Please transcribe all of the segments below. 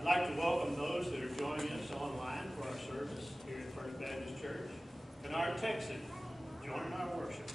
I'd like to welcome those that are joining us online for our service here at First Baptist Church, Kennard, Texas, joining our worship.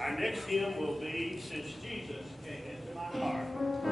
Our next hymn will be Since Jesus Came Into My Heart.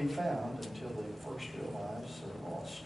Be found until they first realize they're lost.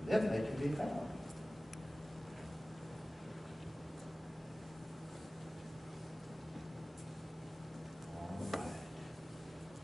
And then they can be found.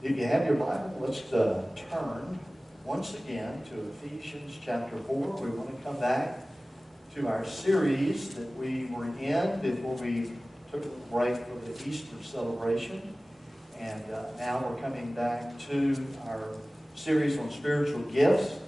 If you have your Bible, let's uh, turn once again to Ephesians chapter 4. We want to come back to our series that we were in before we took a break for the Easter celebration. And uh, now we're coming back to our series on spiritual gifts.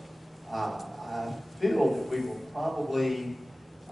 Uh, I feel that we will probably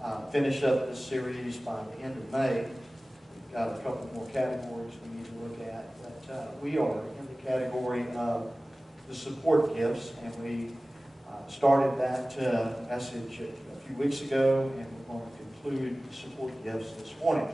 uh, finish up this series by the end of May. We've got a couple more categories we need to look at, but uh, we are in the category of the support gifts, and we uh, started that uh, message a few weeks ago, and we're going to conclude the support gifts this morning.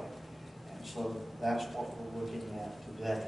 And so that's what we're looking at today.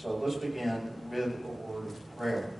So let's begin with a word of prayer.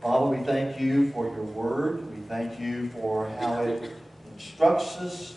Father, we thank you for your word. We thank you for how it instructs us,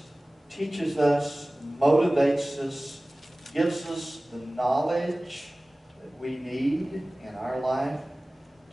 teaches us, motivates us, gives us the knowledge that we need in our life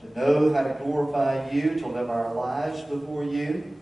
to know how to glorify you, to live our lives before you,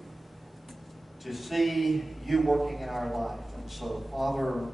to see you working in our life. And so, Father,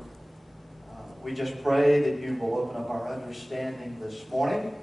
we just pray that you will open up our understanding this morning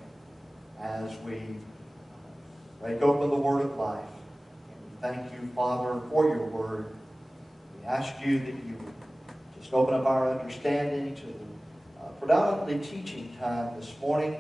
as we break open the word of life. And we thank you, Father, for your word. We ask you that you just open up our understanding to the uh, predominantly teaching time this morning.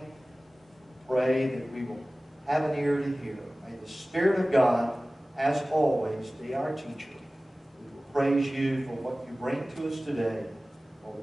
Pray that we will have an ear to hear. May the Spirit of God, as always, be our teacher. We will praise you for what you bring to us today.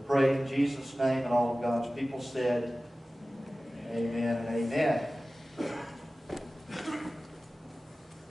Pray in Jesus' name, and all of God's people said, Amen and amen.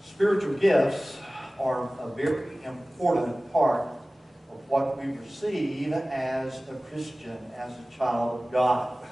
Spiritual gifts are a very important part of what we receive as a Christian, as a child of God.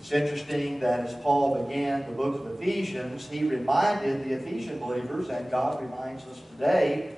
It's interesting that as Paul began the book of Ephesians, he reminded the Ephesian believers, and God reminds us today,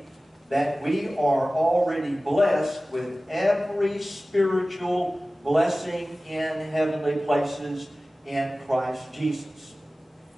that we are already blessed with every spiritual blessing in heavenly places in Christ Jesus.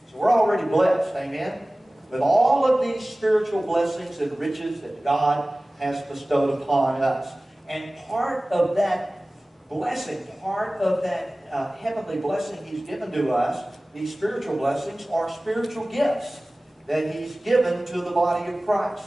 So we're already blessed, amen? With all of these spiritual blessings and riches that God has bestowed upon us. And part of that blessing, part of that uh, heavenly blessing He's given to us, these spiritual blessings, are spiritual gifts that He's given to the body of Christ.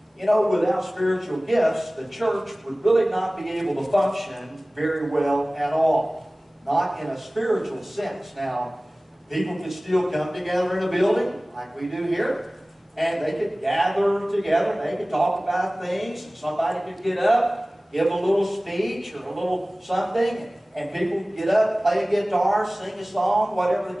You know, without spiritual gifts, the church would really not be able to function very well at all. Not in a spiritual sense. Now, people could still come together in a building, like we do here, and they could gather together, they could talk about things, somebody could get up, give a little speech or a little something, and people get up, play a guitar, sing a song, whatever the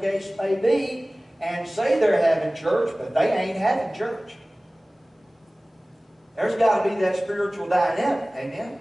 case may be, and say they're having church, but they ain't having church. There's got to be that spiritual dynamic, amen?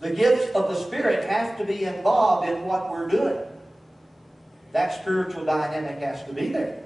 The gifts of the Spirit have to be involved in what we're doing. That spiritual dynamic has to be there.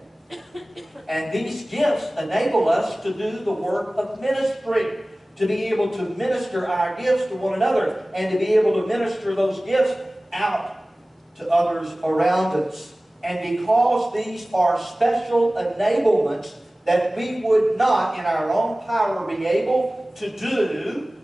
And these gifts enable us to do the work of ministry, to be able to minister our gifts to one another, and to be able to minister those gifts out to others around us. And because these are special enablements that we would not, in our own power, be able to do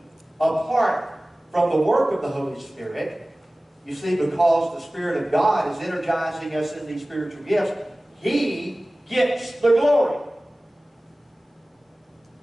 apart from the work of the Holy Spirit, you see, because the Spirit of God is energizing us in these spiritual gifts, He gets the glory.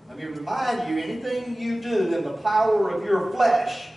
Let me remind you, anything you do in the power of your flesh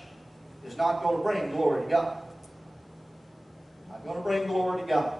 is not going to bring glory to God. Not going to bring glory to God.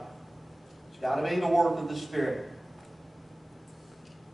It's got to be the work of the Spirit.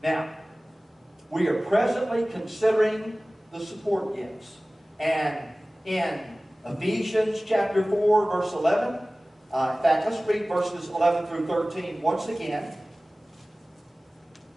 Now, we are presently considering the support gifts. And in Ephesians chapter 4, verse 11, uh, in fact, let's read verses 11 through 13 once again.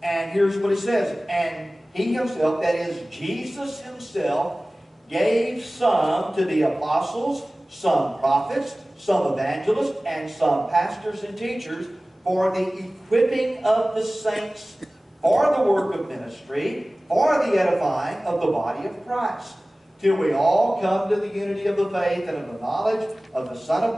And here's what he says. And he himself, that is Jesus himself, gave some to be apostles, some prophets, some evangelists, and some pastors and teachers for the equipping of the saints for the work of ministry, for the edifying of the body of Christ, till we all come to the unity of the faith and of the knowledge of the Son of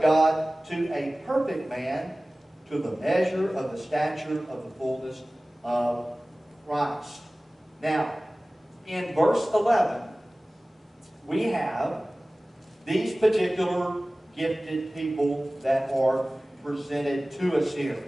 God, to a perfect man, to the measure of the stature of the fullness of Christ. Now, in verse 11, we have these particular gifted people that are presented to us here.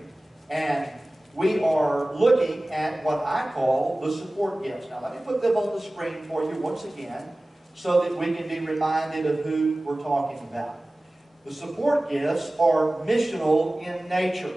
And we are looking at what I call the support gifts. Now, let me put them on the screen for you once again so that we can be reminded of who we're talking about. The support gifts are missional in nature.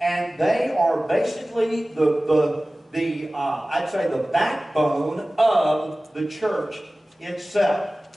And they are basically the, the, the uh, I'd say, the backbone of the church itself.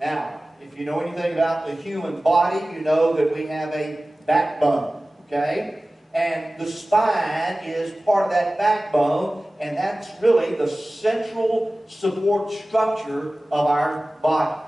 Now, if you know anything about the human body, you know that we have a backbone, okay? And the spine is part of that backbone, and that's really the central support structure of our body,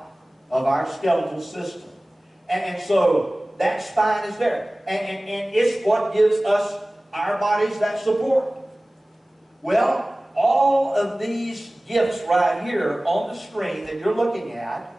of our skeletal system. And, and so that spine is there. And, and, and it's what gives us, our bodies, that support. Well, all of these gifts right here on the screen that you're looking at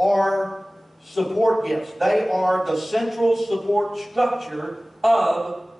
are support gifts. They are the central support structure of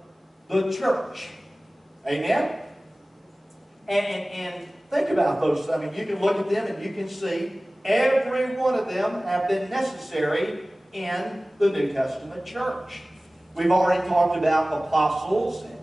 the church. Amen? And, and, and think about those. I mean, you can look at them and you can see every one of them have been necessary in the New Testament church. We've already talked about apostles, and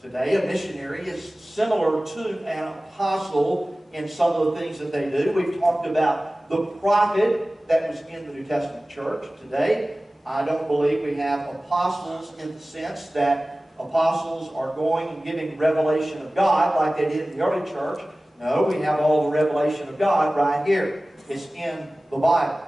today a missionary is similar to an apostle in some of the things that they do. We've talked about the prophet that was in the New Testament church. Today, I don't believe we have apostles in the sense that apostles are going and giving revelation of God like they did in the early church. No, we have all the revelation of God right here. It's in the Bible.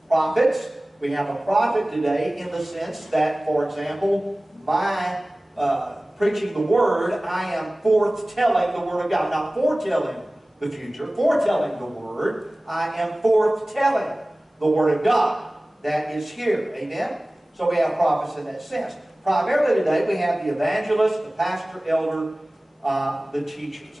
Prophets, we have a prophet today in the sense that, for example, my uh, preaching the Word, I am forthtelling the Word of God. Not foretelling the future, foretelling the Word. I am forthtelling the Word of God that is here. Amen? So we have prophets in that sense. Primarily today, we have the evangelist, the pastor, elder, uh, the teachers.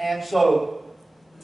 And so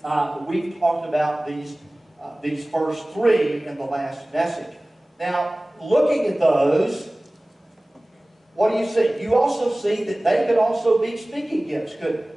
uh, we've talked about these, uh, these first three in the last message. Now, looking at those, what do you see? You also see that they could also be speaking gifts, couldn't they?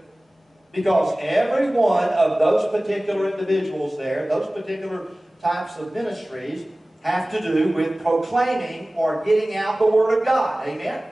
Because every one of those particular individuals there, those particular types of ministries, have to do with proclaiming or getting out the Word of God. Amen?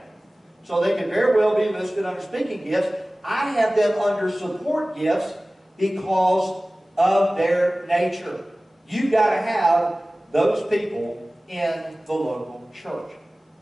So they could very well be listed under speaking gifts. I have them under support gifts because of their nature. You've got to have those people in the local church.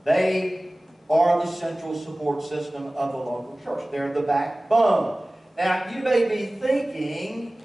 They are the central support system of the local church. They're the backbone. Now, you may be thinking,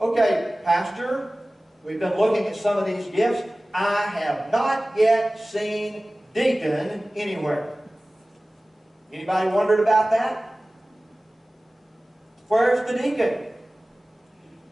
okay, Pastor, we've been looking at some of these gifts. I have not yet seen deacon anywhere. Anybody wondered about that? Where's the deacon?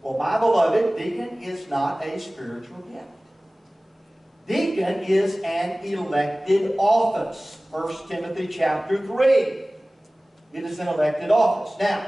Well, my beloved, deacon is not a spiritual gift. Deacon is an elected office. 1 Timothy chapter 3. It is an elected office. Now,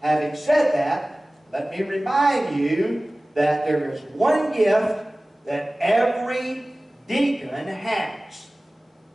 having said that, let me remind you that there is one gift that every deacon has.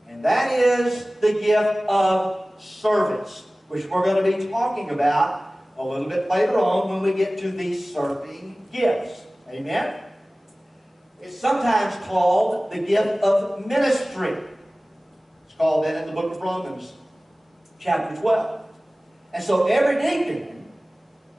And that is the gift of service, which we're going to be talking about a little bit later on when we get to the serving gifts. Amen? It's sometimes called the gift of ministry. It's called that in the book of Romans, chapter 12. And so every deacon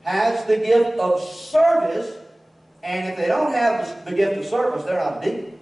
has the gift of service, and if they don't have the gift of service, they're not a deacon.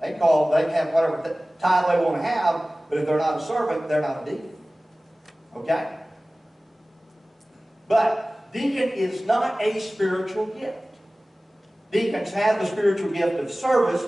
They call, they have whatever title they want to have, but if they're not a servant, they're not a deacon. Okay? But deacon is not a spiritual gift. Deacons have the spiritual gift of service.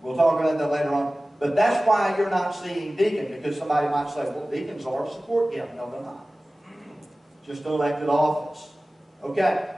We'll talk about that later on. But that's why you're not seeing deacon, because somebody might say, well, deacons are a support gift. No, they're not. Just an elected office. Okay.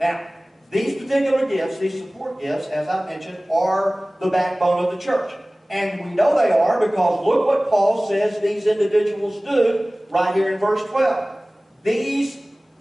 Now, These particular gifts, these support gifts, as I mentioned, are the backbone of the church. And we know they are because look what Paul says these individuals do right here in verse 12. These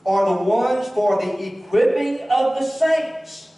are the ones for the equipping of the saints.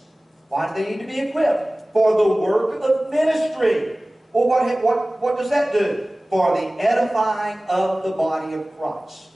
Why do they need to be equipped? For the work of ministry. Well, what, what, what does that do? For the edifying of the body of Christ.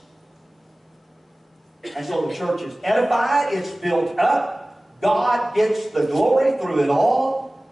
And so the church is edified, it's built up, God gets the glory through it all,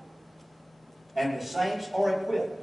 and the saints are equipped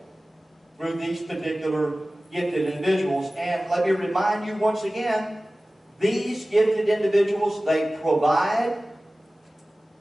through these particular gifted individuals. And let me remind you once again, these gifted individuals, they provide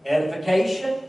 edification,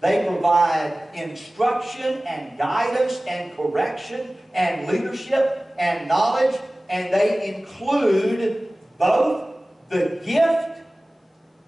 they provide instruction and guidance and correction and leadership and knowledge, and they include both the gift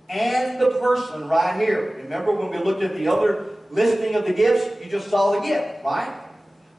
and the person right here. Remember when we looked at the other listing of the gifts, you just saw the gift, right?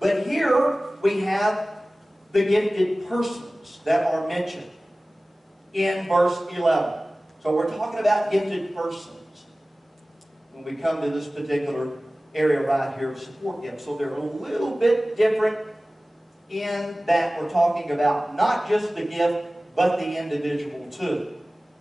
But here we have the gifted persons that are mentioned in verse 11. So we're talking about gifted persons when we come to this particular area right here of support gifts. So they're a little bit different in that we're talking about not just the gift, but the individual too.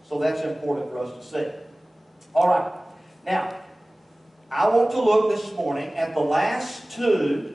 So that's important for us to see. All right. Now, I want to look this morning at the last two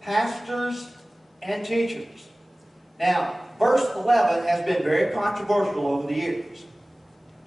pastors and teachers. Now, verse 11 has been very controversial over the years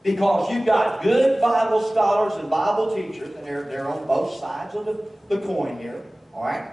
because you've got good Bible scholars and Bible teachers, and they're, they're on both sides of the, the coin here, all right?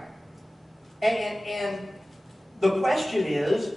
And, and the question is,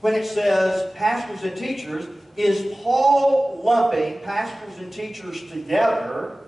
when it says pastors and teachers, is Paul lumping pastors and teachers together?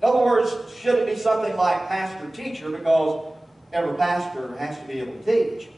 In other words, should it be something like pastor-teacher because every pastor has to be able to teach?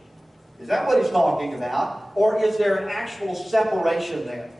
Is that what he's talking about? Or is there an actual separation there?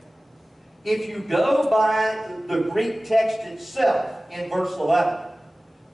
If you go by the Greek text itself in verse 11,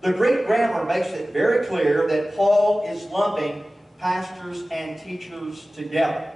the Greek grammar makes it very clear that Paul is lumping pastors and teachers together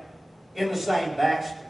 in the same basket.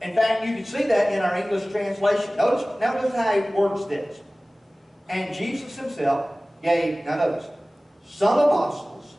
In fact, you can see that in our English translation. Notice, notice how he words this. And Jesus himself gave, now notice, some apostles,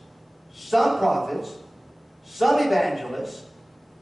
some prophets, some evangelists,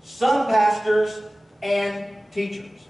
some pastors, and teachers.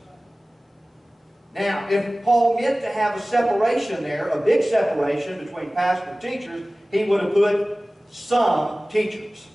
Now, if Paul meant to have a separation there, a big separation between pastor and teachers, he would have put some teachers.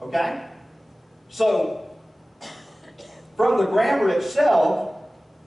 Okay? So, from the grammar itself,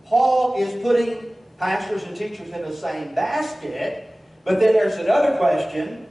Paul is putting pastors and teachers in the same basket, but then there's another question.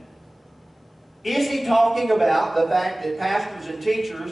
Is he talking about the fact that pastors and teachers,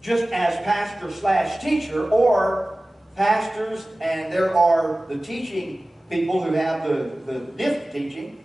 just as pastor slash teacher, or pastors and there are the teaching people who have the, the gift teaching,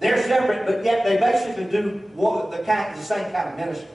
they're separate, but yet they basically do the, kind, the same kind of ministry.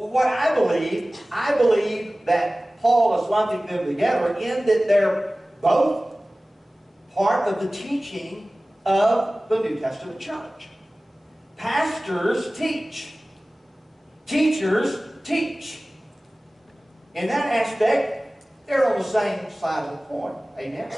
Well, what I believe, I believe that Paul is lumping them together in that they're both part of the teaching of the New Testament church. Pastors teach. Teachers teach. In that aspect, they're on the same side of the coin. Amen?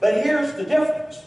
But here's the difference.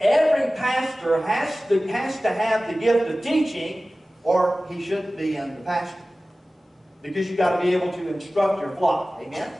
Every pastor has to, has to have the gift of teaching or he shouldn't be in the pastor. Because you've got to be able to instruct your flock. Amen?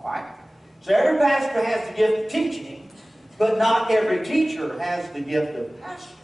All right? So every pastor has the gift of teaching, but not every teacher has the gift of pastor.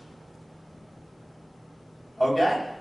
Okay?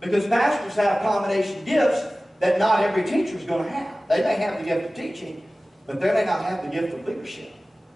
Because pastors have combination gifts that not every teacher is going to have. They may have the gift of teaching, but they may not have the gift of leadership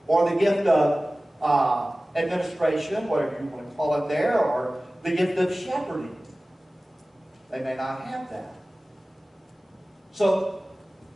or the gift of uh, administration, whatever you want to call it there, or the gift of shepherding. They may not have that. So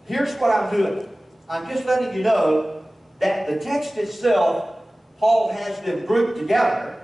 here's what I'm doing. I'm just letting you know that the text itself, Paul has them grouped together,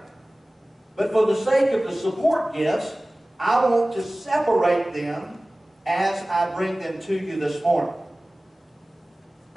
but for the sake of the support gifts, I want to separate them as I bring them to you this morning.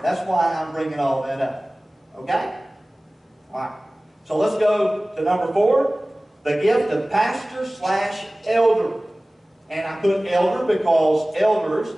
That's why I'm bringing all that up. Okay? All right. So let's go to number four, the gift of pastor slash elder. And I put elder because elders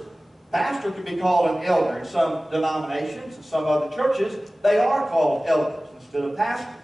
pastor could be called an elder. In some denominations and some other churches, they are called elders instead of pastor.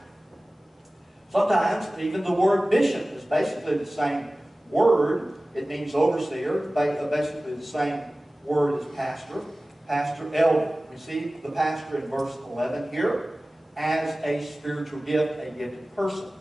Sometimes even the word bishop is basically the same word. It means overseer, uh, basically the same word as pastor. Pastor, elder. We see the pastor in verse 11 here as a spiritual gift, a gifted person.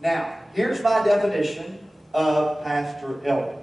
Now, here's my definition of pastor, elder.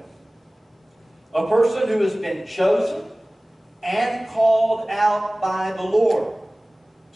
A person who has been chosen and called out by the Lord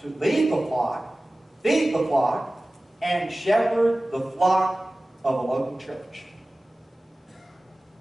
to lead the flock, feed the flock, and shepherd the flock of a local church.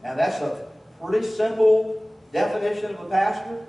Now that's a pretty simple definition of a pastor.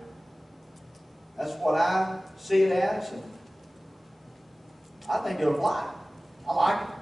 That's what I see it as. And I think it'll fly. I like it.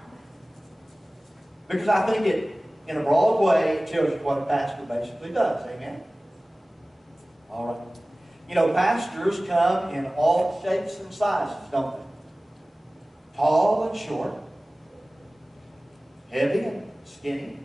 Because I think it, in a broad way, it tells you what a pastor basically does. Amen? All right. You know, pastors come in all shapes and sizes, don't they? tall and short, heavy and skinny,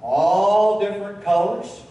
all different colors,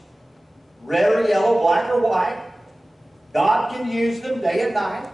red or yellow, black or white. God can use them day and night.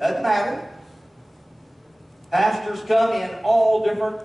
Doesn't matter. Pastors come in all different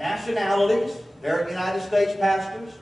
nationalities. There are United States pastors,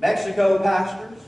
Mexico pastors,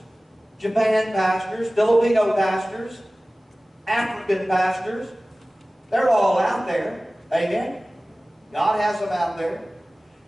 Japan pastors, Filipino pastors, African pastors, they're all out there. Amen? God has them out there.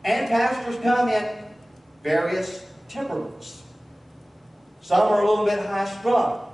And pastors come in various temperaments. Some are a little bit high strung.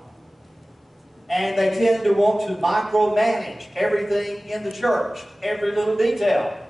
And they tend to want to micromanage everything in the church, every little detail.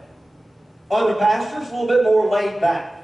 Other pastors, a little bit more laid back.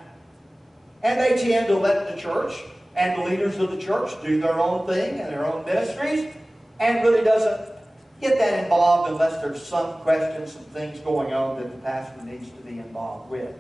And they tend to let the church and the leaders of the church do their own thing and their own ministries and really doesn't get that involved unless there's some questions, some things going on that the pastor needs to be involved with.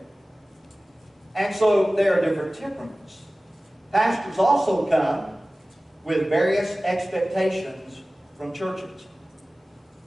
And so there are different temperaments. Pastors also come with various expectations from churches.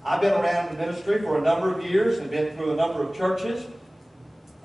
I've been around the ministry for a number of years and been through a number of churches,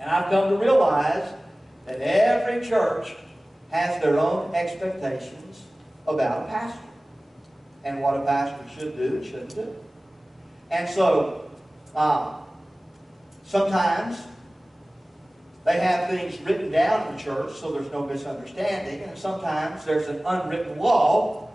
and I've come to realize that every church has their own expectations about a pastor and what a pastor should do and shouldn't do. And so, uh, sometimes they have things written down in church so there's no misunderstanding, and sometimes there's an unwritten law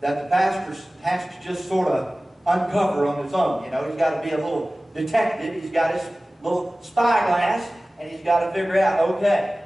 that the pastor has to just sort of uncover on his own. You know, he's got to be a little detective, he's got his little spyglass, and he's got to figure out, okay,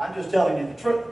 I'm just telling you the truth.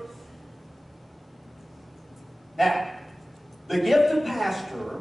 Now, the gift of pastor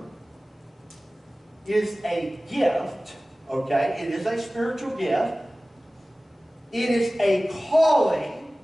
is a gift, okay? It is a spiritual gift. It is a calling,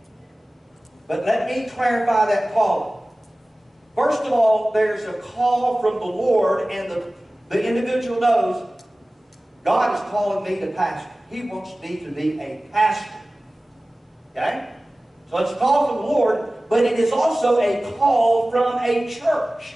but let me clarify that calling. First of all, there's a call from the Lord, and the, the individual knows God is calling me to pastor. He wants me to be a pastor. Okay? So it's a call from the Lord, but it is also a call from a church.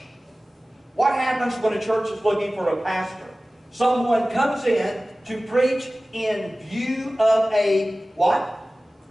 What happens when a church is looking for a pastor? Someone comes in to preach in view of a what?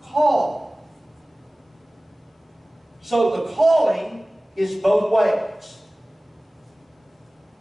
Call. So the calling is both ways.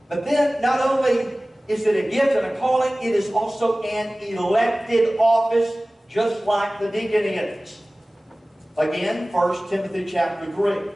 But then not only is it a gift and a calling, it is also an elected office, just like the deacon is. Again, 1 Timothy chapter 3.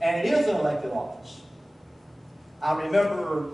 And it is an elected office. I remember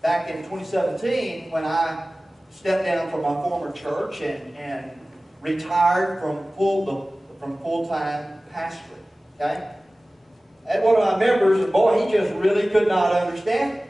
back in 2017 when I stepped down from my former church and, and retired from full from full-time pastoring. Okay? And one of my members, and boy, he just really could not understand.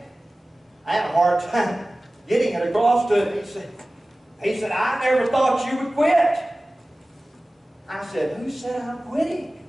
I had a hard time getting it across to him. He said, he said, I never thought you would quit. I said, who said I'm quitting?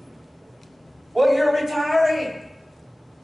Well, you're retiring.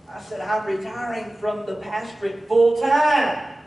I said, I'm retiring from the pastorate full time.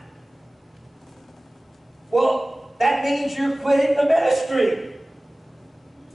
Well, that means you're quitting the ministry.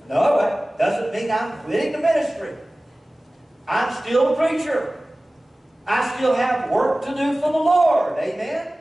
No, it doesn't mean I'm quitting the ministry. I'm still a preacher. I still have work to do for the Lord. Amen?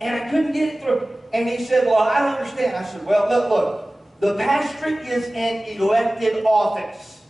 And I couldn't get it through. And he said, Well, I don't understand. I said, Well, look, look, the pastorate is an elected office.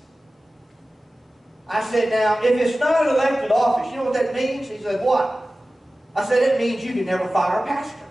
I said, Now, if it's not an elected office, you know what that means? He said, What? I said, It means you can never fire a pastor.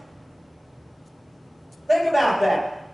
Think about that.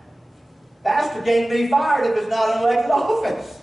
Pastor can't be fired if it's not an elected office.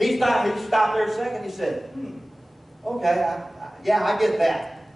He, stopped, he stopped there a second. He said, hmm, okay, I, I, yeah, I get that.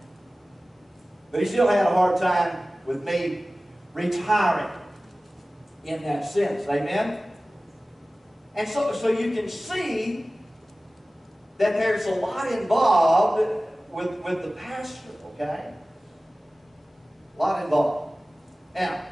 But he still had a hard time with me retiring in that sense. Amen? And so, so you can see that there's a lot involved with, with the pastor, okay? A lot involved. Now,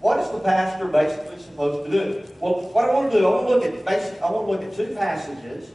what is the pastor basically supposed to do? Well, what I want to do, I want to look at basic, I want to look at two passages,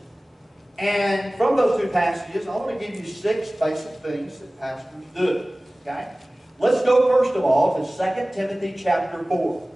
and from those two passages, I want to give you six basic things that pastors do. Okay? Let's go first of all to 2 Timothy chapter 4.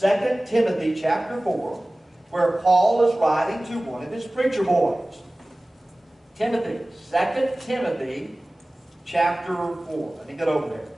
2 Timothy chapter 4, where Paul is writing to one of his preacher boys. Timothy, 2 Timothy chapter 4. Let me get over there.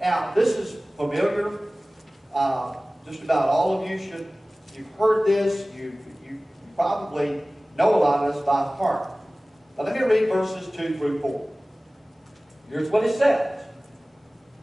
Now, this is familiar. Uh, just about all of you should, you've heard this. You, you probably know a lot of this by heart. But let me read verses 2 through 4. Here's what it says.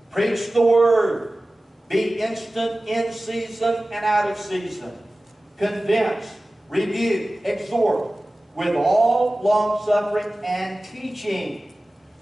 Preach the word. Be instant in season and out of season. Convince, rebuke, exhort with all longsuffering and teaching.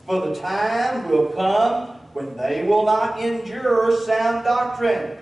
For the time will come when they will not endure sound doctrine,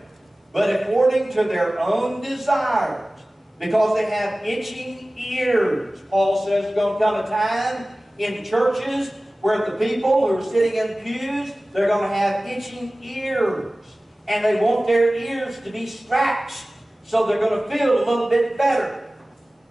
but according to their own desires, because they have itching ears. Paul says there's going to come a time in churches where the people who are sitting in pews, they're going to have itching ears. And they want their ears to be scratched so they're going to feel a little bit better.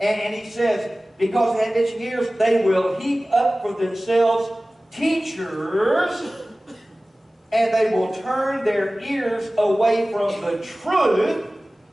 And, and he says, because they have itching ears, they will heap up for themselves teachers and they will turn their ears away from the truth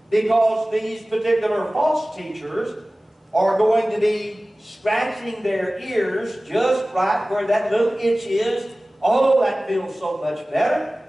because these particular false teachers are going to be scratching their ears just right where that little itch is. Oh, that feels so much better.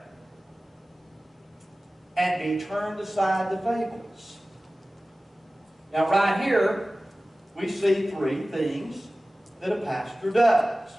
And be turned aside to fables. Now, right here, we see three things that a pastor does.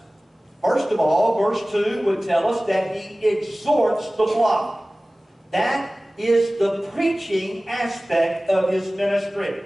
First of all, verse 2 would tell us that he exhorts the flock. That is the preaching aspect of his ministry.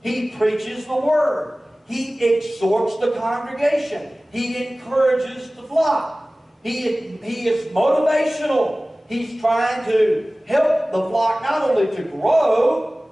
He preaches the word. He exhorts the congregation. He encourages the flock. He, he is motivational. He's trying to help the flock not only to grow,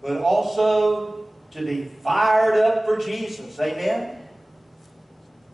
but also to be fired up for Jesus. Amen?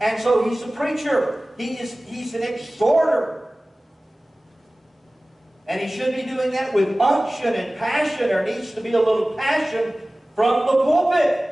And so he's a preacher. He is, he's an exhorter. And he should be doing that with unction and passion. There needs to be a little passion from the pulpit.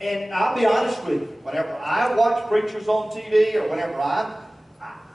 And I'll be honest with you, whenever I watch preachers on TV or whenever I'm,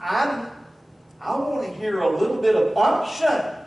I'm, I want to hear a little bit of unction.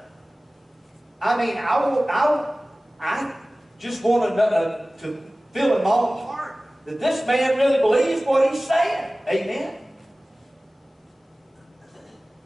I mean, I, I, I just want to, to feel in my heart that this man really believes what he's saying. Amen.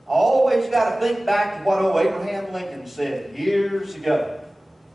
I always got to think back to what old Abraham Lincoln said years ago.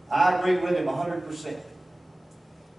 I agree with him 100%.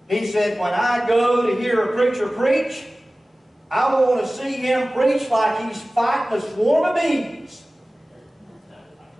He said, when I go to hear a preacher preach, I want to see him preach like he's fighting a swarm of bees.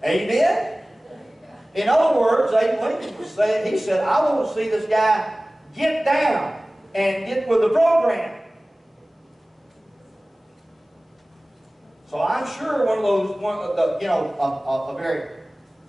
Amen? In other words, Abraham Lincoln said, he said, I want to see this guy get down and get with the program. So I'm sure one of those, one of the, you know, a, a, a very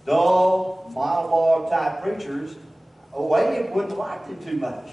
dull, monologue type preachers, Wade wouldn't like it too much.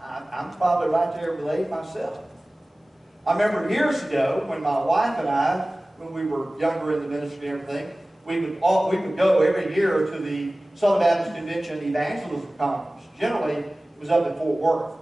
I, I'm probably right there with Abe myself. I remember years ago when my wife and I, when we were younger in the ministry and everything, we would, all, we would go every year to the Southern Baptist Convention Evangelism Conference. Generally, was up in Fort Worth.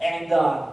And uh,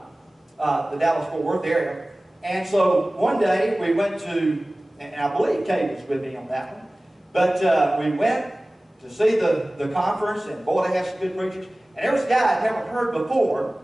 uh, the Dallas-Fort Worth area. And so one day we went to, and I believe Kate was with me on that one, but uh, we went to see the, the conference, and boy, they had some good preachers. And there was a guy I'd never heard before,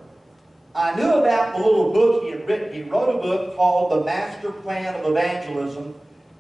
I knew about the little book he had written. He wrote a book called The Master Plan of Evangelism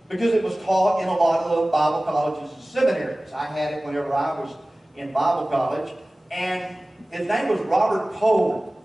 because it was taught in a lot of the Bible colleges and seminaries. I had it whenever I was in Bible college. And his name was Robert Cole.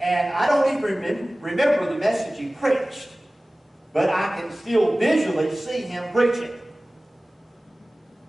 And I don't even remember the message he preached, but I can still visually see him preaching.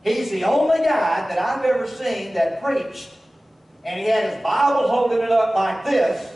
He's the only guy that I've ever seen that preached and he had his Bible holding it up like this,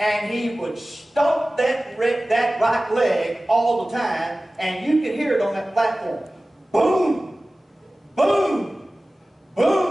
and he would stomp that, that right leg all the time, and you could hear it on that platform. Boom! Boom! Boom!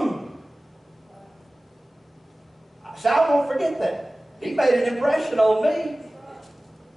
I won't forget that. He made an impression on me.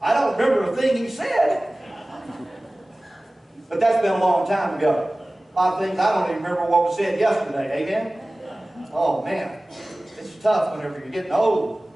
I don't remember a thing he said. But that's been a long time ago. A lot of things I don't even remember what was said yesterday. Amen? Oh, man It's tough whenever you're getting old.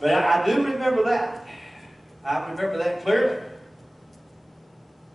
But I, I do remember that. I remember that clearly.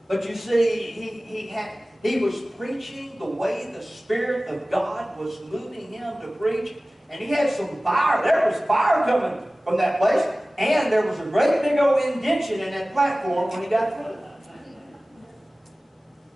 But you see, he, he, had, he was preaching the way the Spirit of God was moving him to preach. And he had some fire. There was fire coming from that place. And there was a great big old indention in that platform when he got through.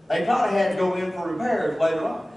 They probably had to go in for repairs later on.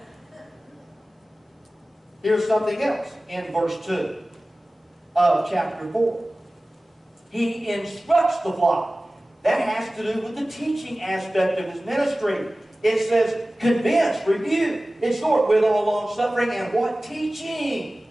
Here's something else in verse 2 of chapter 4. He instructs the flock. That has to do with the teaching aspect of his ministry. It says, convince, rebuke, exhort with all long suffering, and what teaching?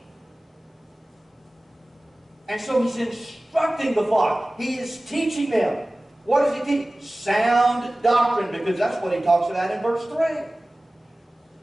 And so he's instructing the flock. He is teaching them. What does he teach? Sound doctrine, because that's what he talks about in verse 3.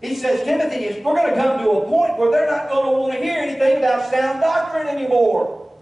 He says, Timothy, is we're going to come to a point where they're not going to want to hear anything about sound doctrine anymore.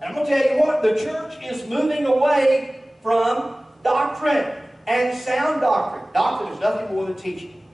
And I'm going to tell you what, the church is moving away from doctrine and sound doctrine. Doctrine is nothing more than teaching.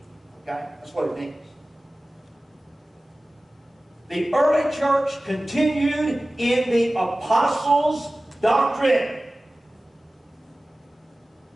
Okay? That's what it means. The early church continued in the apostles' doctrine.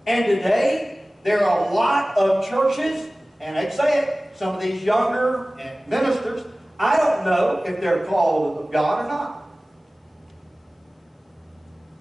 And today, there are a lot of churches and I'd say it, some of these younger ministers, I don't know if they're called of God or not.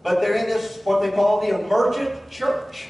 But they're in this, what they call the emergent church.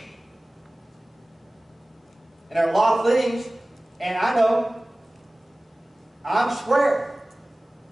And there are a lot of things, and I know I'm square.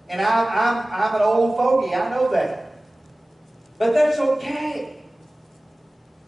And I, I'm, I'm an old fogey, I know that. But that's okay.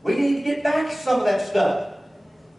We need to get back to some of that stuff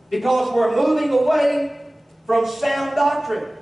because we're moving away from sound doctrine.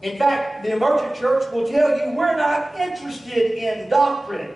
In fact, the emergent church will tell you we're not interested in doctrine.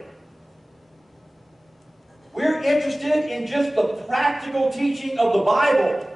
We're interested in just the practical teaching of the Bible.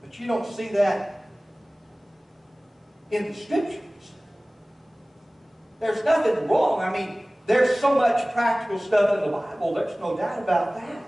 But you don't see that in the Scriptures. There's nothing wrong. I mean, there's so much practical stuff in the Bible. There's no doubt about that.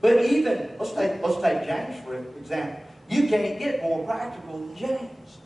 But even, let's take, let's take James for example. You can't get more practical than James.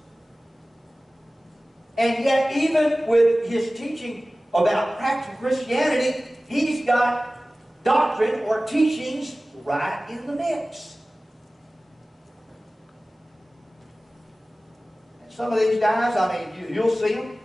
And yet, even with his teaching about practical Christianity, he's got doctrine or teachings right in the mix. And some of these guys, I mean, you, you'll see them,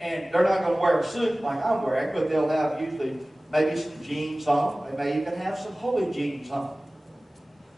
and they're not going to wear a suit like I'm wearing, but they'll have usually maybe some jeans on. They may even have some holey jeans on.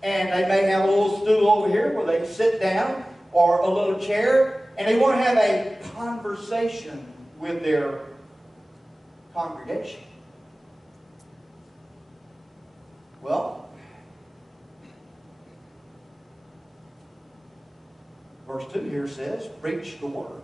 And they may have a little stool over here where they can sit down or a little chair, and they want to have a conversation with their congregation. Well, verse 2 here says, preach the word.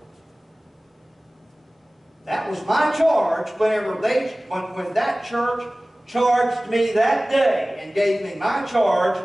That was my charge whenever they, when, when that church charged me that day and gave me my charge,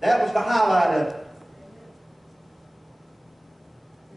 that was the highlight of it.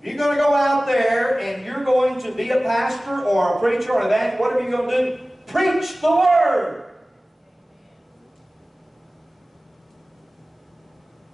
If you're going to go out there and you're going to be a pastor or a preacher or evangelist, what are you going to do? Preach the Word.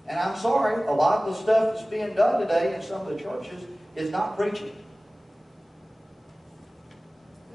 And I'm sorry, a lot of the stuff that's being done today in some of the churches is not preaching.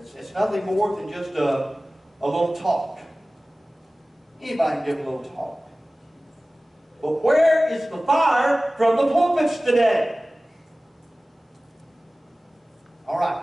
It's, it's nothing more than just a, a little talk. Anybody can give a little talk. But where is the fire from the pulpits today? All right.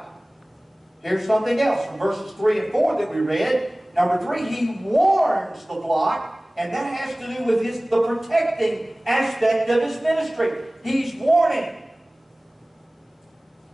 Here's something else from verses 3 and 4 that we read. Number 3, he warns the flock, and that has to do with his the protecting aspect of his ministry. He's warning.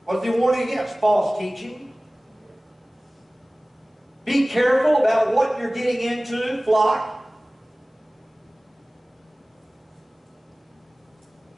What's he warning against? False teaching. Be careful about what you're getting into, flock.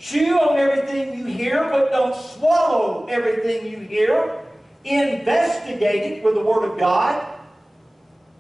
Chew on everything you hear, but don't swallow everything you hear. Investigate it with the Word of God.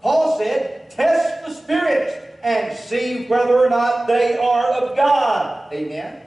Paul said, test the spirits and see whether or not they are of God. Amen.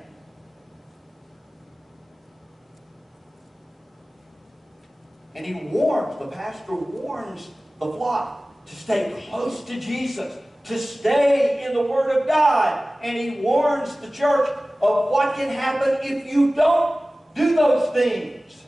And he warns, the pastor warns the flock to stay close to Jesus, to stay in the Word of God. And he warns the church of what can happen if you don't do those things.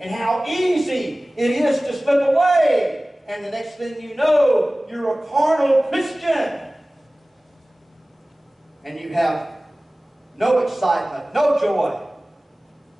And how easy it is to slip away. And the next thing you know, you're a carnal Christian. And you have no excitement, no joy,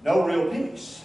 no real peace.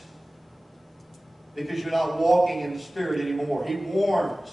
Because you're not walking in the Spirit anymore. He warns.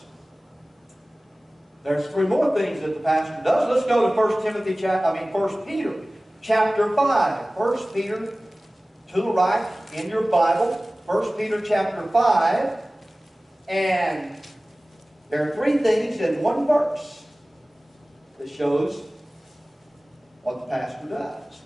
There's three more things that the pastor does. Let's go to 1 Timothy chapter, I mean 1 Peter chapter 5. 1 Peter to the right in your Bible. 1 Peter chapter 5. And there are three things in one verse that shows what the pastor does.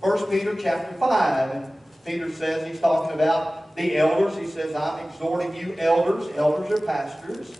1 Peter chapter 5. And Peter says, he's talking about the elders. He says, I'm exhorting you elders. Elders are pastors.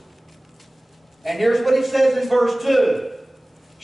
And here's what he says in verse 2.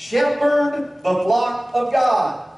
Shepherd the flock of God.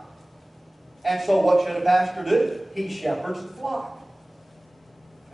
And so what should a pastor do? He shepherds the flock.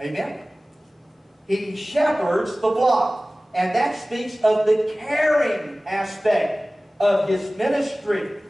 Amen? He shepherds the flock. And that speaks of the caring aspect of his ministry.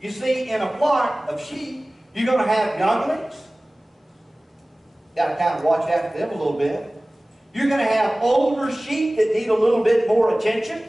You see, in a flock of sheep, you're going to have younglings. Got to kind of watch after them a little bit. You're going to have older sheep that need a little bit more attention.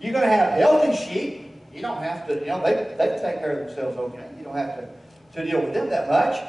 You're going to have healthy sheep. You don't have to, you know, they, they take care of themselves okay. You don't have to, to deal with them that much.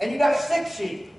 And you got sick sheep.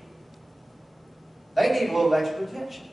They need a little extra attention.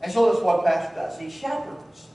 And so that's what Pastor does. He shepherds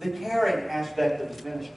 the caring aspect of his ministry.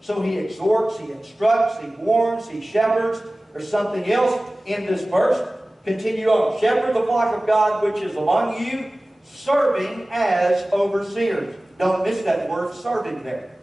So he exhorts, he instructs, he warns, he shepherds. There's something else in this verse. Continue on. Shepherd the flock of God which is among you, serving as overseers. Don't miss that word serving there.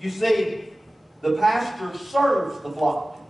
You see, the pastor serves the flock.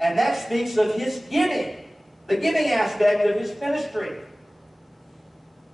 And that speaks of his giving, the giving aspect of his ministry.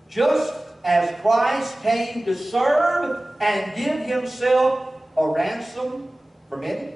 Just as Christ came to serve and give himself a ransom for many,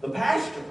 the pastor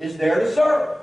is there to serve.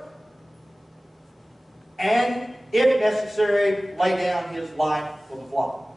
And, if necessary, lay down his life for the flock.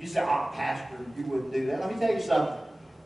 You say, oh, pastor, you wouldn't do that. Let me tell you something.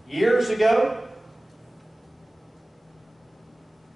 Years ago,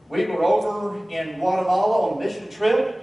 we were over in Guatemala on a mission trip.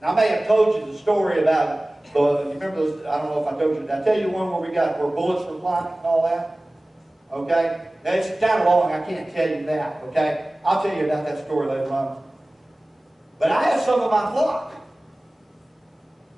And I may have told you the story about but you remember those, I don't know if I told you, did I tell you one where we got, where bullets were flying and all that? Okay? Now, it's kind of long, I can't tell you that, okay? I'll tell you about that story later on. But I had some of my flock.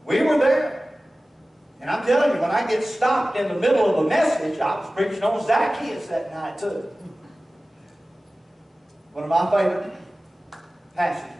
We were there. And I'm telling you, when I get stopped in the middle of a message, I was preaching on Zacchaeus that night too. One of my favorite passages.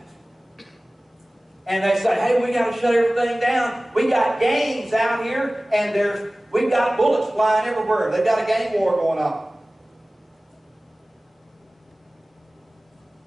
And they say, hey, we got to shut everything down. We got gangs out here, and there's we've got bullets flying everywhere. They've got a gang war going on.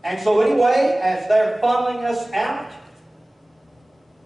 And so anyway, as they're funneling us out,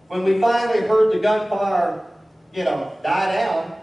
when we finally heard the gunfire, you know, die down,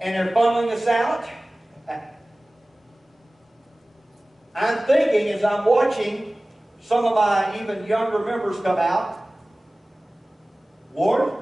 and they're funneling us out, I'm thinking as I'm watching some of my even younger members come out, Lord,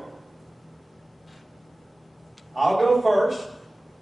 I'll go first.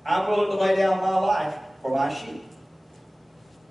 I'm willing to lay down my life for my sheep.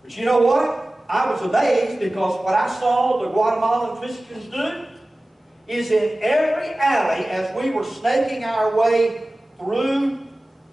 But you know what? I was amazed because what I saw the Guatemalan Christians do is in every alley as we were snaking our way through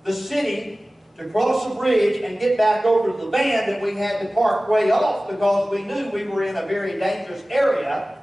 the city to cross the bridge and get back over to the van that we had to park way off because we knew we were in a very dangerous area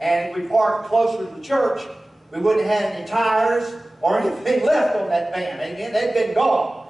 and if we parked closer to the church, we wouldn't have had any tires or anything left on that van. Amen. They'd been gone.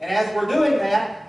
And as we're doing that,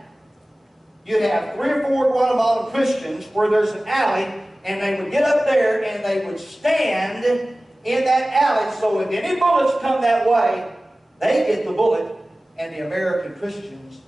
you'd have three or four Guatemalan Christians where there's an alley, and they would get up there and they would stand in that alley so if any bullets come that way, they get the bullet, and the American Christians,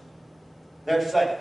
they're safe.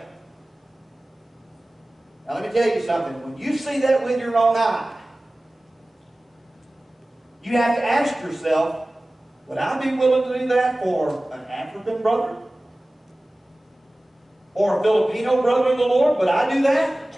Now let me tell you something. When you see that with your own eye, you have to ask yourself, would I be willing to do that for an African brother? Or a Filipino brother in the Lord? Would I do that?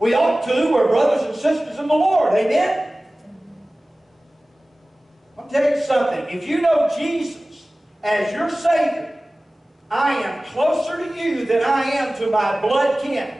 We ought to. We're brothers and sisters in the Lord. Amen? I'll tell you something. If you know Jesus as your Savior, I am closer to you than I am to my blood kin.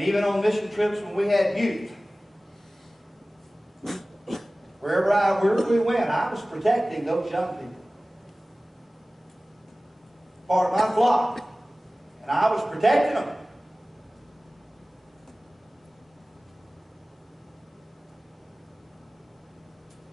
And even on mission trips when we had youth, wherever I wherever we went, I was protecting those young people. Part of my flock. And I was protecting them.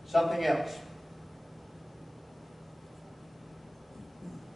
Something else.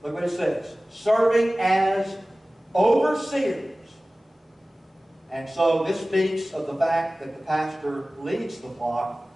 Look what it says. Serving as overseers. And so this speaks of the fact that the pastor leads the flock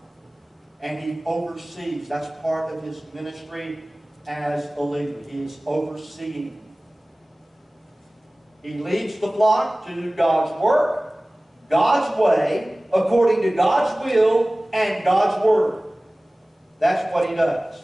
and he oversees. That's part of his ministry as a leader. He is overseeing. He leads the flock to do God's work, God's way, according to God's will and God's word. That's what he does.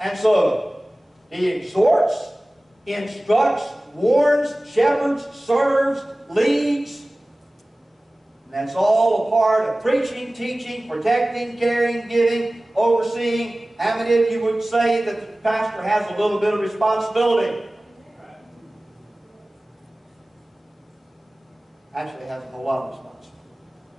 And so, he exhorts, instructs, warns, shepherds, serves, leads. And that's all a part of preaching, teaching, protecting, caring, giving, overseeing. How many of you would say that the pastor has a little bit of responsibility? Actually, has a whole lot of responsibility.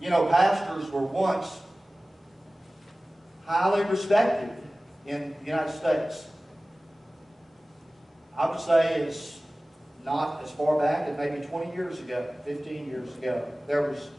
You know, pastors were once highly respected in the United States. I would say it's not as far back as maybe 20 years ago, 15 years ago. There was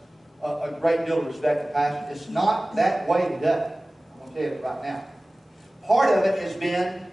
a, a great deal of respect for pastors. It's not that way today. I'm going to tell you right now. Part of it has been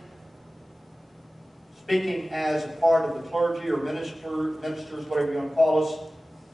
speaking as a part of the clergy or minister, ministers, whatever you want to call us,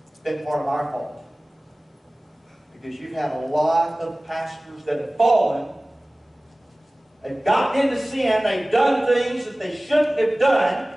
it's been part of our fault. Because you've had a lot of pastors that have fallen They've gotten into sin. They've done things that they shouldn't have done.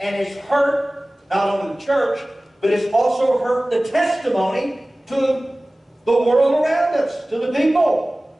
And it's hurt not only the church, but it's also hurt the testimony to the world around us, to the people.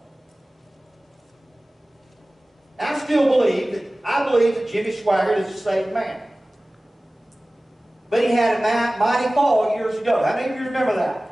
I still believe that, I believe that Jimmy Swaggart is a saved man. But he had a mighty fall years ago. How many of you remember that?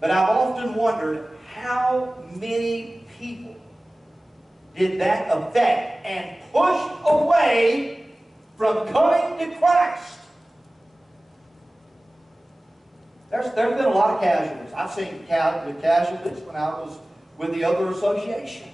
But I've often wondered how many people did that affect and push away from coming to Christ. There's, there's been a lot of casualties. I've seen casualties when I was with the other association.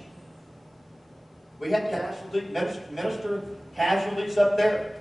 We had casualty, minister, minister casualties up there.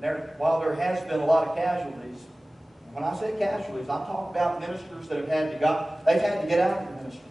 there, while there has been a lot of casualties, when I say casualties, I'm talking about ministers that have had to go, they've had to get out of the ministry.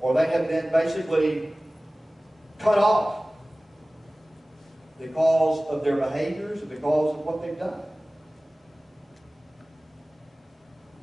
Or they have been basically cut off because of their behaviors and because of what they've done.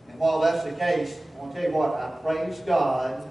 And while that's the case, I want to tell you what, I praise God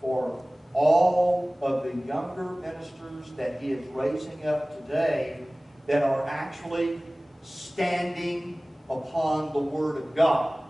for all of the younger ministers that he is raising up today that are actually standing upon the Word of God.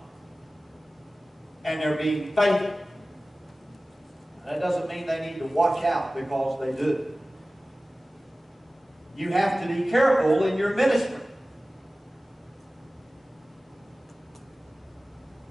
And they're being faithful. That doesn't mean they need to watch out because they do. You have to be careful in your ministry.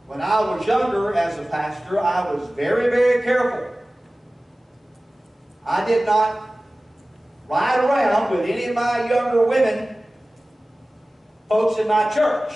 When I was younger as a pastor, I was very, very careful. I did not ride around with any of my younger women folks in my church.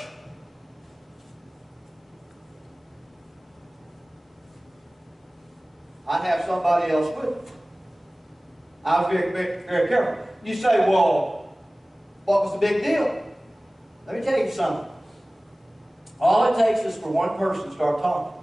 I'd have somebody else with me. I was very, very, very careful. You say, well, what was the big deal? Let me tell you something. All it takes is for one person to start talking.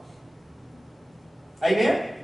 Amen?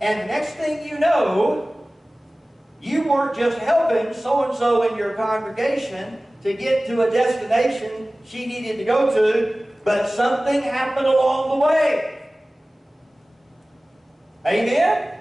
And next thing you know, you weren't just helping so-and-so in your congregation to get to a destination she needed to go to, but something happened along the way. Amen?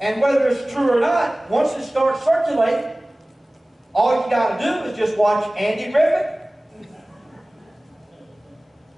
And whether it's true or not, once it starts circulating, all you got to do is just watch Andy Griffith.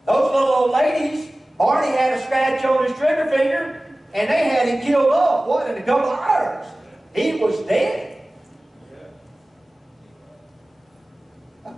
Those little old ladies, Barney had a scratch on his trigger finger, and they had him killed off, what, in a couple of hours. He was dead.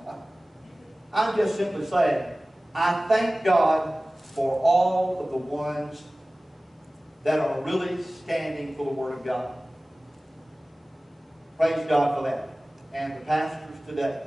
I'm just simply saying, I thank God for all of the ones that are really standing for the Word of God. Praise God for that. And the pastors today.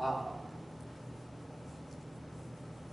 Uh,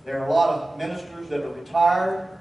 there are a lot of ministers that are retired.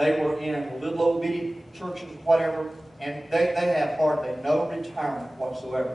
They were in little old bitty churches, whatever, and they, they have hardly no retirement whatsoever.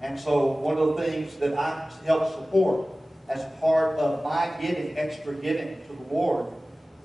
And so one of the things that I help support as part of my giving, extra giving to the Lord,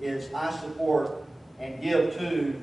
is I support and give to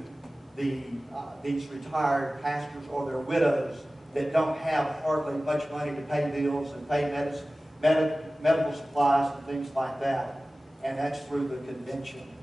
the, uh, these retired pastors or their widows that don't have hardly much money to pay bills and pay medicine, med medical supplies and things like that. And that's through the convention.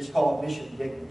It's called Mission Dignity.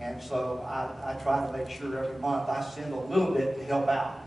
And so I, I try to make sure every month I send a little bit to help out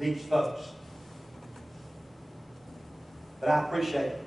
these folks. But I appreciate it.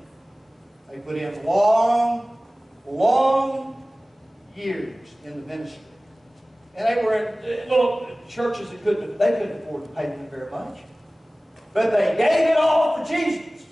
They put in long, long years in the ministry. And they were in little churches that couldn't, they couldn't afford to pay them very much. But they gave it all for Jesus.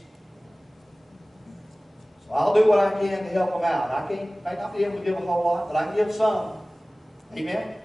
I'll do what I can to help them out. I can't, may not be able to give a whole lot, but I can give some. Amen?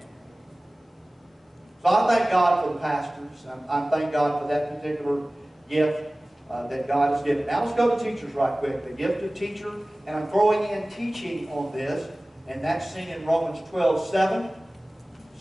So I thank God for the pastors. I, thank God for that particular gift uh, that God has given. Now let's go to teachers right quick. The gift of teacher, and I'm throwing in teaching on this, and that's seen in Romans 12, 7.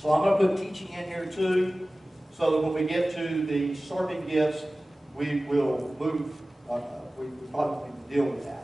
So I'm going to put teaching in here too, so that when we get to the serving gifts, we will move, uh, we, probably deal with that.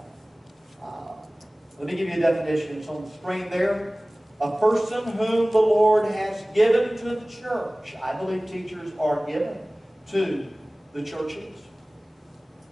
Let me give you a definition. It's on the screen there. A person whom the Lord has given to the church. I believe teachers are given to the churches.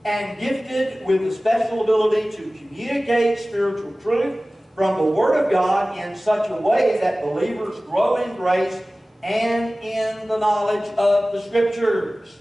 And gifted with the special ability to communicate spiritual truth from the Word of God in such a way that believers grow in grace and in the knowledge of the Scriptures.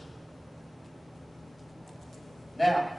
Now,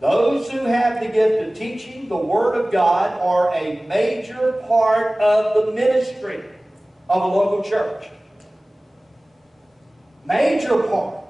those who have the gift of teaching the Word of God are a major part of the ministry of a local church. Major part.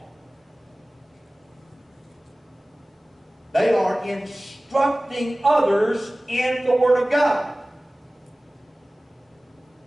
They are instructing others in the Word of God.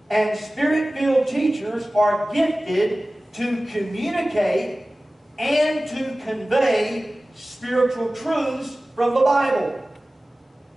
And Spirit-filled teachers are gifted to communicate and to convey spiritual truths from the Bible.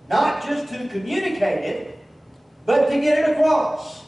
Not just to communicate it, but to get it across.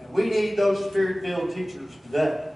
And we need those spirit-filled teachers today.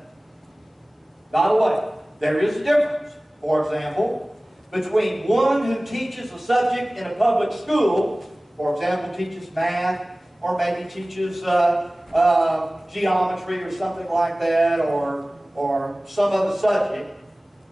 By the way, there is a difference, for example, between one who teaches a subject in a public school, for example, teaches math, or maybe teaches uh, uh, geometry or something like that, or, or some other subject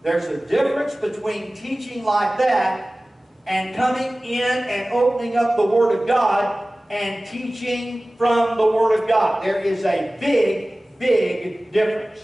There's a difference between teaching like that and coming in and opening up the Word of God and teaching from the Word of God. There is a big, big difference.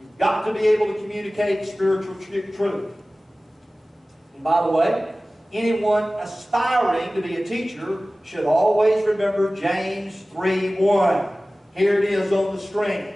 You've got to be able to communicate spiritual truth. And by the way, anyone aspiring to be a teacher should always remember James 3 1. Here it is on the screen.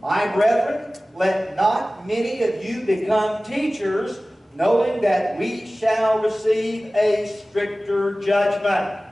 My brethren, let not many of you become teachers, knowing that we shall receive a stricter judgment.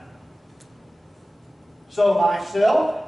So, myself,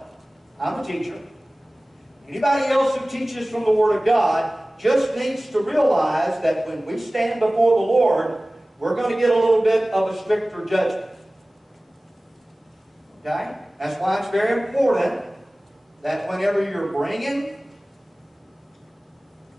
I'm a teacher. Anybody else who teaches from the Word of God just needs to realize that when we stand before the Lord, we're going to get a little bit of a stricter judgment. Okay? That's why it's very important that whenever you're bringing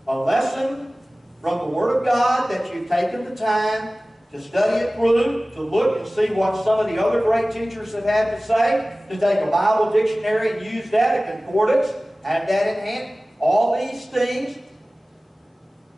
a lesson from the Word of God that you've taken the time to study it through, to look and see what some of the other great teachers have had to say, to take a Bible dictionary and use that, a concordance, have that in hand, all these things,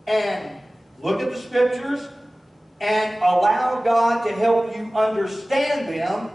and look at the Scriptures and allow God to help you understand them,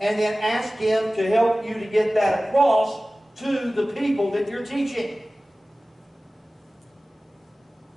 and then ask Him to help you to get that across to the people that you're teaching.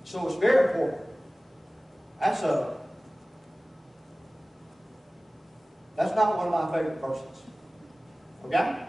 So it's very important. That's a that's not one of my favorite verses. Okay?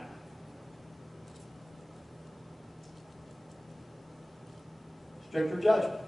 Stricter judgment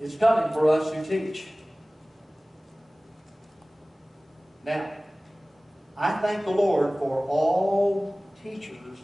is coming for us who teach. Now, I thank the Lord for all teachers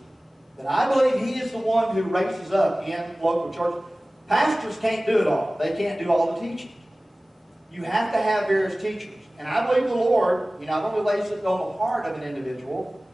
that I believe He is the one who raises up in local churches. Pastors can't do it all. They can't do all the teaching. You have to have various teachers. And I believe the Lord, He not only lays it on the heart of an individual,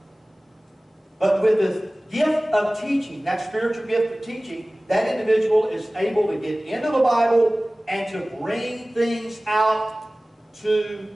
but with the gift of teaching, that spiritual gift of teaching, that individual is able to get into the Bible and to bring things out to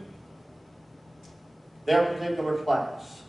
their particular class.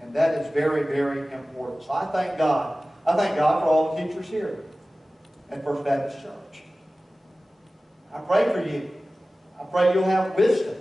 And that is very, very important. So I thank God. I thank God for all the teachers here at First Baptist Church. I pray for you. I pray you'll have wisdom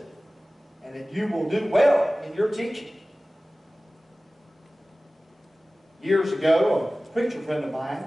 and that you will do well in your teaching. Years ago, a preacher friend of mine,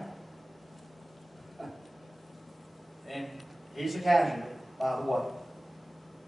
and he's a casualty, by the way.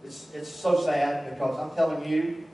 It's, it's so sad because I'm telling you,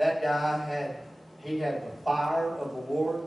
that guy had, he had the fire of the Lord.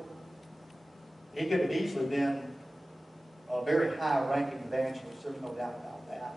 He could have easily been a very high ranking evangelist, there's no doubt about that.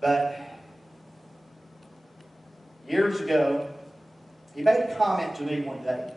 But years ago, he made a comment to me one day.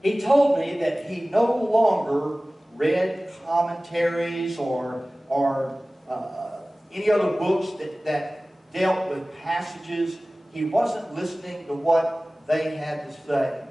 He told me that he no longer read commentaries or, or uh, any other books that, that dealt with passages. He wasn't listening to what they had to say.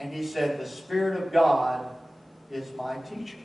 And he said, The Spirit of God is my teacher.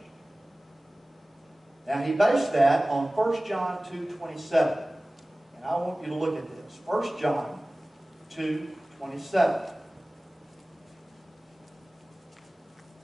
Now he based that on 1 John 2 27. And I want you to look at this. 1 John 2 27.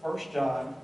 1 John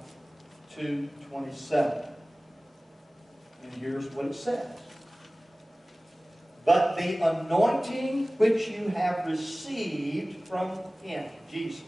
2 27. And here's what it says. But the anointing which you have received from Him, Jesus,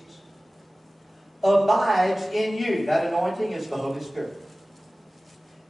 abides in you. That anointing is the Holy Spirit.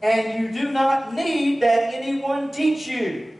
And you do not need that anyone teach you.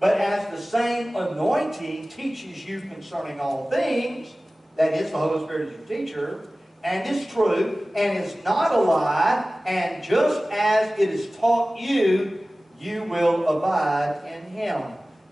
But as the same anointing teaches you concerning all things, that is, the Holy Spirit is your teacher, and is true, and is not a lie, and just as it is taught you, you will abide in Him.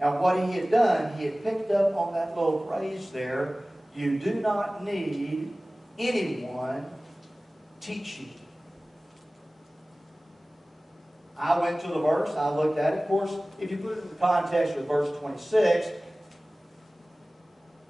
Now, what he had done, he had picked up on that little phrase there you do not need anyone teaching. I went to the verse, I looked at it. Of course, if you put it in the context with verse 26,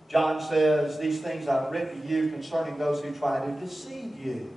John says, These things I've written to you concerning those who try to deceive you.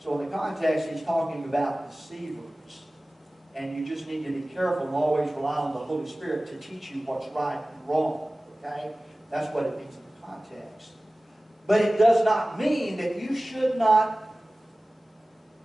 So in the context, he's talking about deceivers. And you just need to be careful and always rely on the Holy Spirit to teach you what's right and wrong. Okay? That's what it means in the context. But it does not mean that you should not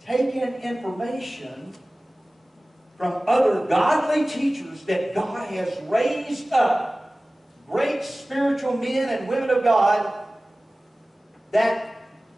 take in information from other godly teachers that God has raised up. Great spiritual men and women of God that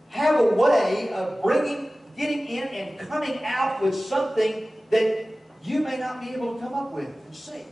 have a way of bringing, getting in and coming out with something that you may not be able to come up with and see.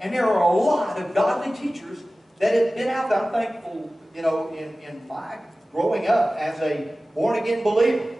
And there are a lot of godly teachers that have been out there. I'm thankful, you know, in, in my growing up as a born again believer.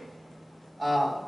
Uh,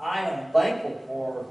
I am thankful for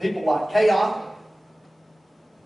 people like Kay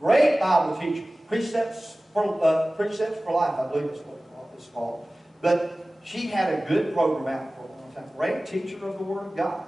great Bible teacher, precepts for uh, precepts for life, I believe is what it's called. But she had a good program out for a long time. Great teacher of the Word of God.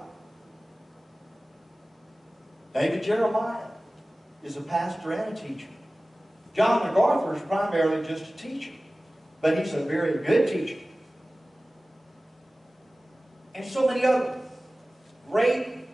David Jeremiah is a pastor and a teacher. John MacArthur is primarily just a teacher, but he's a very good teacher. And so many other great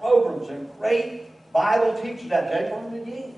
programs and great Bible teachers out there, Vernon McGee.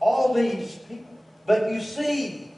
All these people. But you see,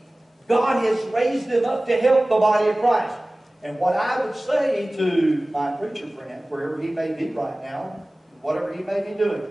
God has raised them up to help the body of Christ. And what I would say to my preacher friend, wherever he may be right now, whatever he may be doing,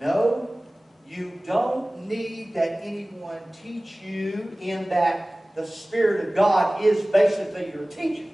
no, you don't need that anyone teach you in that the Spirit of God is basically your teacher.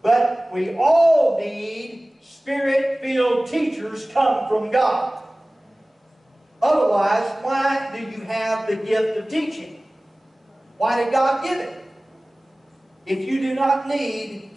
But we all need Spirit-filled teachers come from God. Otherwise, why do you have the gift of teaching? Why did God give it? If you do not need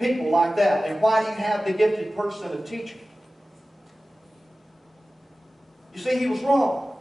people like that, and why do you have the gifted person of teaching? You see, he was wrong.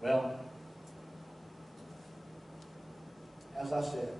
Well, as I said,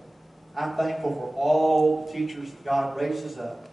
I'm thankful for all the teachers that God raises up,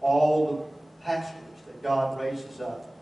all the pastors that God raises up.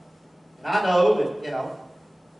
And I know that, you know,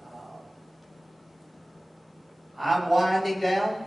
uh, I'm winding down.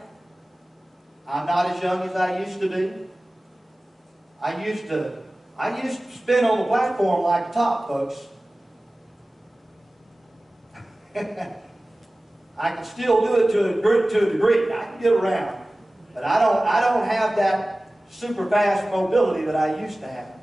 I'm not as young as I used to be. I used to, I used to spin on the platform like top folks. I can still do it to a, to a degree. I can get around. But I don't, I don't have that super fast mobility that I used to have.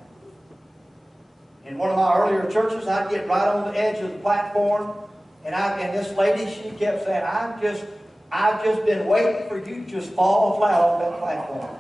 In one of my earlier churches, I'd get right on the edge of the platform, and I and this lady, she kept saying, "I'm just, I've just been waiting for you to just fall flat off that platform."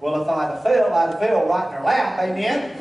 Well, if I'd have fell, I'd have fell right in her lap, amen.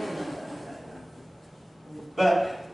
But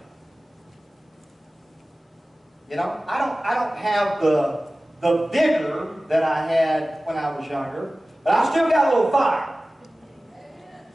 you know, I don't, I don't have the the vigor that I had when I was younger, but I still got a little fire.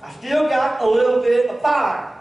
I still got a little bit of fire.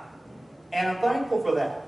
And I'm thankful for that.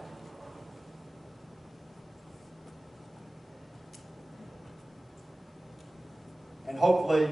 And hopefully,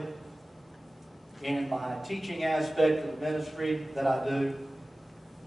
in my teaching aspect of the ministry that I do,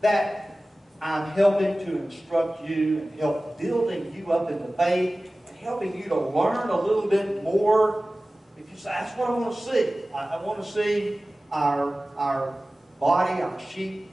that I'm helping to instruct you and help building you up in the faith and helping you to learn a little bit more because that's what I want to see. I, I want to see our, our body, our sheep,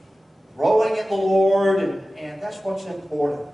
growing in the Lord, and, and that's what's important.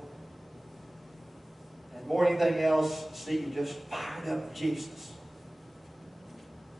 And more than anything else, see you just fired up Jesus.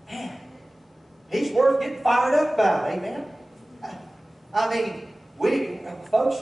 Man, he's worth getting fired up about, amen? I mean, we, folks,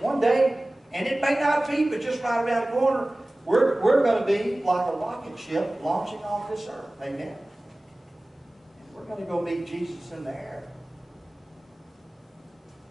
one day, and it may not be, but just right around the corner, we're, we're going to be like a rocket ship launching off this earth, amen? And we're going to go meet Jesus in the air.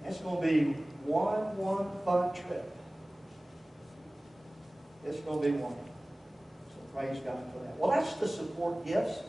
It's going to be one, one fun trip. It's going to be one. So praise God for that. Well, that's the support gifts.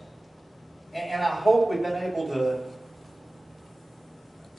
And, and I hope we've been able to,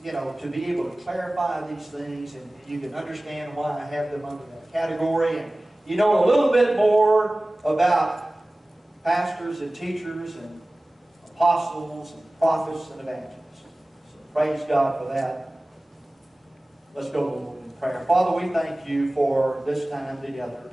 you know, to be able to clarify these things and you can understand why I have them under that category. And you know a little bit more about pastors and teachers and apostles and prophets and evangelists. So praise God for that. Let's go Lord in prayer. Father, we thank you for this time together.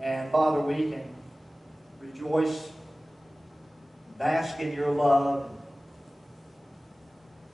And Father, we can rejoice, bask in your love,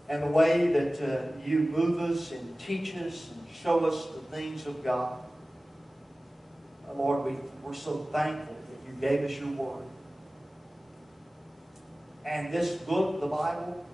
and the way that uh, you move us and teach us and show us the things of God. Uh, Lord, we, we're so thankful that you gave us your word. And this book, the Bible,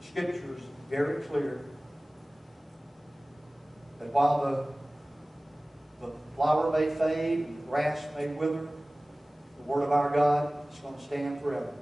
the Scripture is very clear that while the, the flower may fade and the grass may wither, the Word of our God is going to stand forever.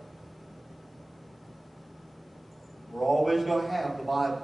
We're always going to have the Bible.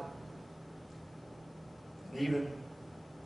And even,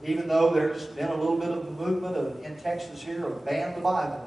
even though there's been a little bit of a movement of, in Texas here of ban the Bible,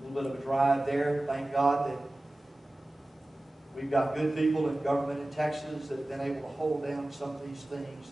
a little bit of a drive there, thank God that we've got good people in government in Texas that have been able to hold down some of these things.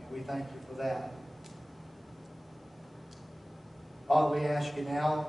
And we thank you for that. Father, we ask you now,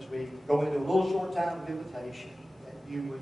as we go into a little short time of invitation, that you would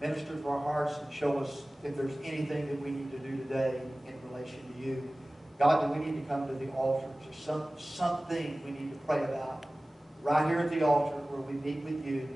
minister to our hearts and show us if there's anything that we need to do today in relation to you. God, that we need to come to the altar. There's some, something we need to pray about right here at the altar where we meet with you.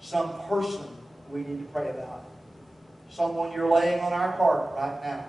Some person we need to pray about. Someone you're laying on our heart right now.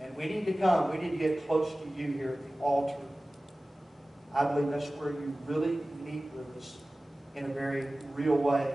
And we need to come. We need to get close to you here at the altar. I believe that's where you really meet with us in a very real way.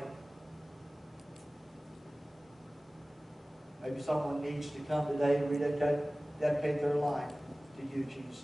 Maybe someone needs to come today and rededicate dedicate their life to you, Jesus.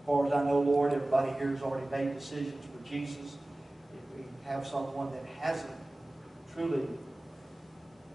As far as I know, Lord, everybody here has already made decisions for Jesus. If we have someone that hasn't truly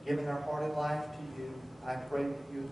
given their heart and life to you, I pray that you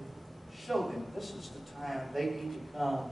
show them this is the time they need to come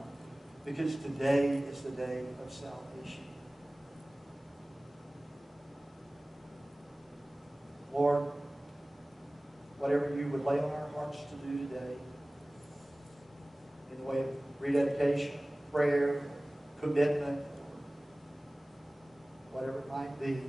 because today is the day of salvation. Lord, whatever you would lay on our hearts to do today, in the way of rededication, prayer, commitment, whatever it might be,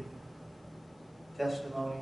testimony,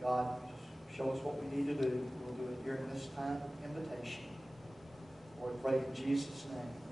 God, show us what we need to do. We'll do it during this time of invitation. Lord, pray in Jesus' name.